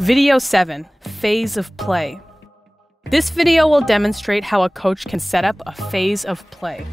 Video 7 Phase of Play. This video will demonstrate how a coach can set up a phase of play.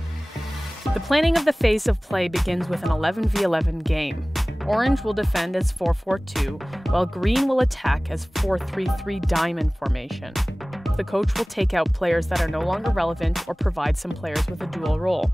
The planning of the phase of play begins with an 11v11 game. Orange will defend as 4-4-2, while green will attack as 4-3-3 diamond formation. The coach will take out players that are no longer relevant or provide some players with a dual role.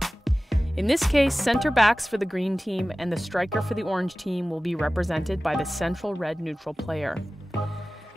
In this case, center backs for the green team and the striker for the orange team will be represented by the central red neutral player.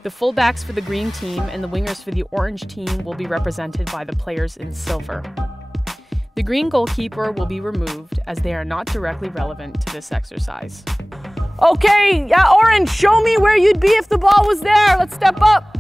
The fullbacks for the green team and the wingers for the orange team will be represented by the players in silver. The green goalkeeper will be removed as they are not directly relevant to this exercise. Okay, yeah, Orange, show me where you'd be if the ball was there. Let's step up.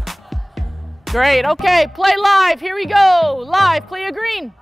Great, okay, play live. Here we go. Live, play a green.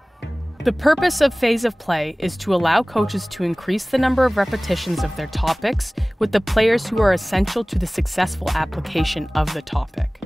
The purpose of phase of play is to allow coaches to increase the number of repetitions of their topics with the players who are essential to the successful application of the topic.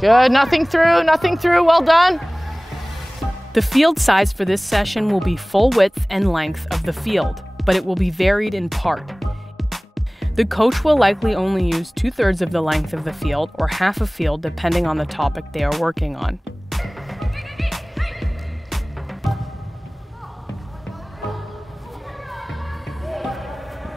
Good, nothing through, nothing through, well done. The field size for this session will be full width and length of the field, but it will be varied in part. The coach will likely only use two thirds of the length of the field or half a field depending on the topic they are working on.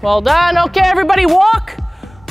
Well done. Okay, everybody walk.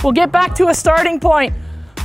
We'll get back to a starting point.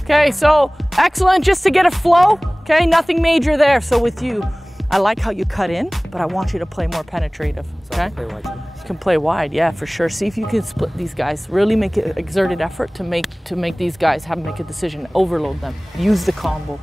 Okay, so excellent just to get a flow. Okay, nothing major there. So with you, I like how you cut in, but I want you to play more penetrative. Okay? Wide You can play wide, yeah, for sure. See if you can split these guys. Really make an exerted effort to make to make these guys have make a decision. Overload them. Use the combo.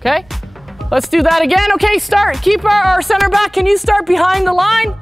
Okay? Let's do that again. Okay, start. Keeper or center back, can you start behind the line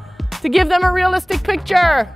to give them a realistic picture?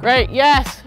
Great, yes.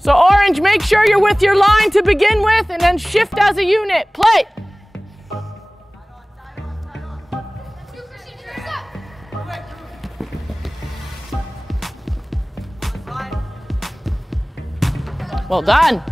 So orange, make sure you're with your line to begin with and then shift as a unit. Play. Well done.